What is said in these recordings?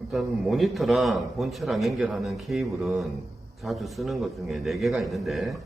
일단 모니터랑 본체랑 연결하는 케이블은 자주 쓰는 것 중에 4개가 있는데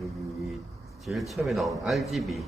여기 제일 처음에 나온 RGB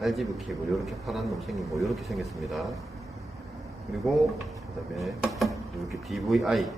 RGB 케이블 이렇게 파란 놈 생기고 이렇게 생겼습니다. 그리고 그 다음에 이렇게 DVI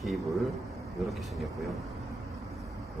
케이블 이렇게 생겼고요.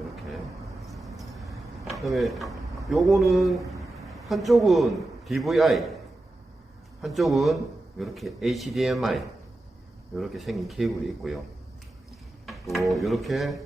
이렇게. 그 다음에 요거는 한쪽은 DVI 한쪽은 이렇게 HDMI 이렇게 생긴 케이블이 있고요. 또 이렇게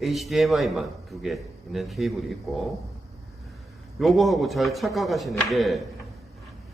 HDMI만 두 개 있는 케이블이 있고 요거하고 잘 착각하시는 게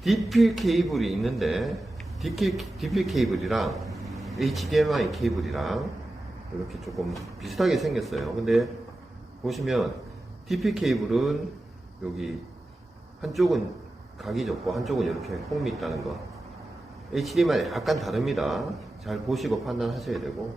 DP 케이블이 있는데 DP, DP 케이블이랑 HDMI 케이블이랑 이렇게 조금 비슷하게 생겼어요. 근데 보시면 DP 케이블은 여기 한쪽은 각이 좁고 한쪽은 이렇게 홈이 있다는 거. HDMI 약간 다릅니다. 잘 보시고 판단하셔야 되고.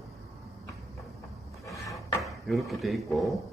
이렇게 돼 있고.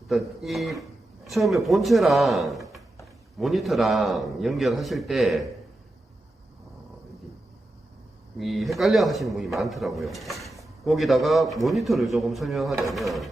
일단 이 처음에 본체랑 모니터랑 연결하실 때, 어, 이 헷갈려 하시는 분이 많더라고요. 거기다가 모니터를 조금 설명하자면,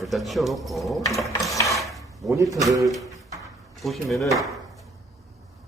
일단 치워놓고, 모니터를 보시면은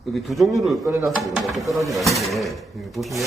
여기 두 종류를 꺼내놨습니다. 뭐 꺼내지 않는데 여기 보시면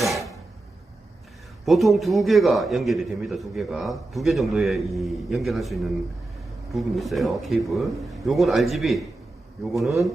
보통 두 개가 연결이 됩니다. 두 개가 두 개 정도의 이 연결할 수 있는 부분이 있어요. 케이블. 요건 RGB. 요거는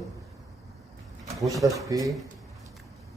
보시다시피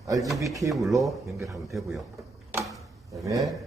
RGB 케이블로 연결하면 되고요. 그 다음에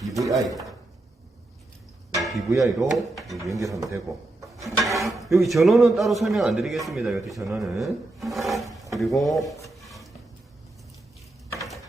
DVI. DVI로 연결하면 되고 여기 전원은 따로 설명 안 드리겠습니다. 여기 전원은. 그리고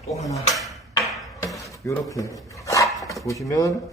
또 하나. 이렇게 보시면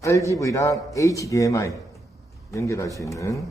RGB랑 HDMI 연결할 수 있는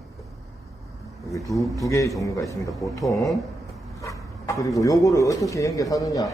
여기 두, 두 개의 종류가 있습니다. 보통. 그리고 요거를 어떻게 연결하느냐.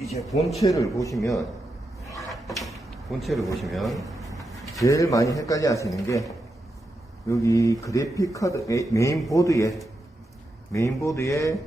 이제 본체를 보시면 본체를 보시면 제일 많이 헷갈려 하시는 게 여기 그래픽 카드 메- 메인보드에 메인보드에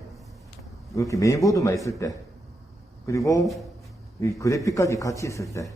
이렇게 메인보드만 있을 때 그리고 이 그래픽까지 같이 있을 때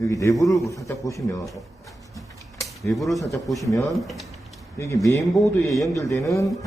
여기 내부를 살짝 보시면 내부를 살짝 보시면 여기 메인보드에 연결되는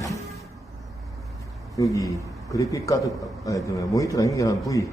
여기 그래픽 카드 아니 그 모니터랑 연결한 부위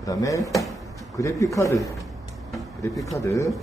그 다음에 그래픽 카드 그래픽 카드.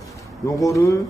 요거를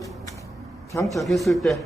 장착했을 때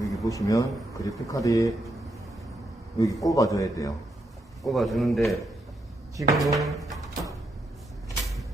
여기 보시면 그래픽 카드에 여기 꼽아줘야 돼요. 꼽아주는데 지금은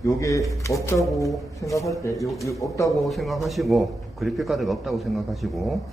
요게 없다고 생각할 때 요, 요 없다고 생각하시고 그래픽 카드가 없다고 생각하시고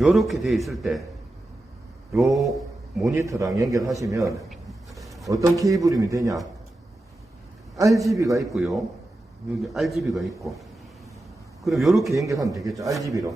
요렇게 되어 있을 때 요 모니터랑 연결하시면 어떤 케이블이면 되냐? RGB가 있고요. 여기 RGB가 있고. 그럼 요렇게 연결하면 되겠죠. RGB로.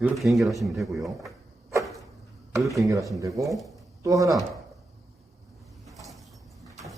요렇게 연결하시면 되고요. 요렇게 연결하시면 되고. 또 하나.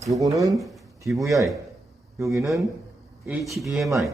요거는 DVI. 여기는 HDMI.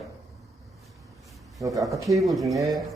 여기 아까 케이블 중에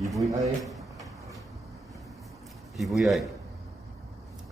DVI, DVI,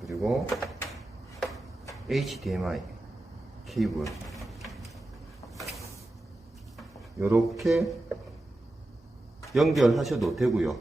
그리고 HDMI 케이블 이렇게 연결하셔도 되고요.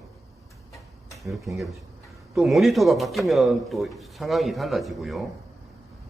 이렇게 연결하셔도 또 모니터가 바뀌면 또 상황이 달라지고요.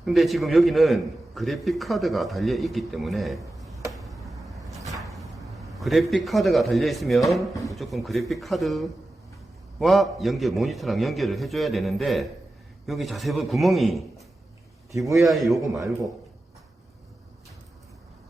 근데 지금 여기는 그래픽 카드가 달려 있기 때문에 그래픽 카드가 달려 있으면 무조건 그래픽 카드와 연결 모니터랑 연결을 해줘야 되는데 여기 자세히 구멍이 DVI 요거 말고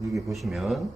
여기 보시면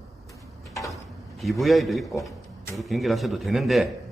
DVI도 있고 이렇게 연결하셔도 되는데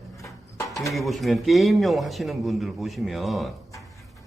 여기 보시면 게임용 하시는 분들 보시면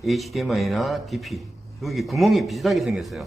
HDMI나 DP 여기 구멍이 비슷하게 생겼어요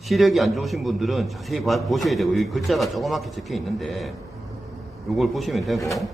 시력이 안 좋으신 분들은 자세히 봐- 보셔야 되고 여기 글자가 조그맣게 적혀 있는데 이걸 보시면 되고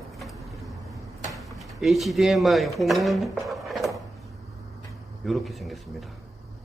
HDMI 홈은 이렇게 생겼습니다.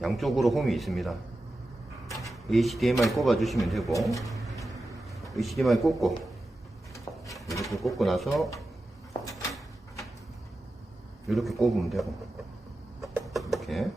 양쪽으로 홈이 있습니다. HDMI 꼽아 주시면 되고 HDMI 꽂고 이렇게 꽂고 나서 이렇게 꼽으면 되고 이렇게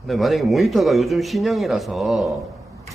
근데 만약에 모니터가 요즘 신형이라서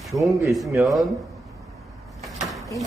좋은 게 있으면 게임.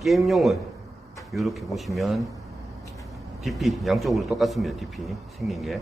게임용을 이렇게 보시면 DP 양쪽으로 똑같습니다. DP 생긴 게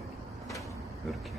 이렇게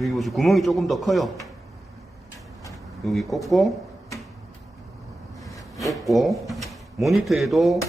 여기 보시 구멍이 조금 더 커요. 여기 꽂고 꽂고 모니터에도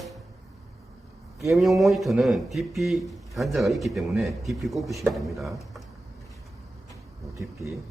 게임용 모니터는 DP 단자가 있기 때문에 DP 꼽으시면 됩니다. 요 DP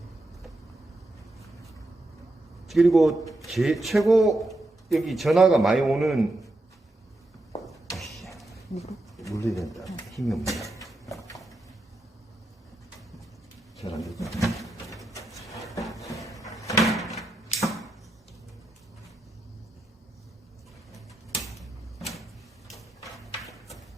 그리고 제 최고 여기 전화가 많이 오는 물려야 된다. 힘이 없다. 잘 안 되죠.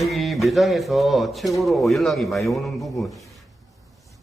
여기 매장에서 최고로 연락이 많이 오는 부분.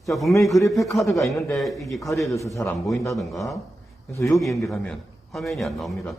자, 분명히 그래픽 카드가 있는데 이게 가려져서 잘 안 보인다든가. 그래서 여기 연결하면 화면이 안 나옵니다.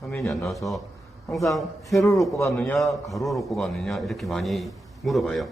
화면이 안 나와서 항상 세로로 꼽았느냐, 가로로 꼽았느냐, 이렇게 많이 물어봐요.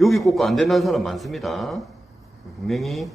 여기 꼽고 안 된다는 사람 많습니다. 분명히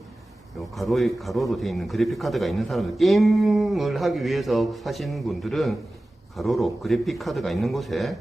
요 가로, 가로로 되어 있는 그래픽 카드가 있는 사람들, 게임을 하기 위해서 사신 분들은 가로로 그래픽 카드가 있는 곳에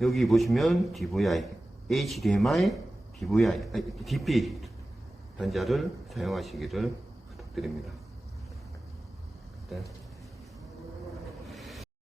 여기 보시면 DVI, HDMI, DVI, 아니, DP 단자를 사용하시기를 부탁드립니다. 네.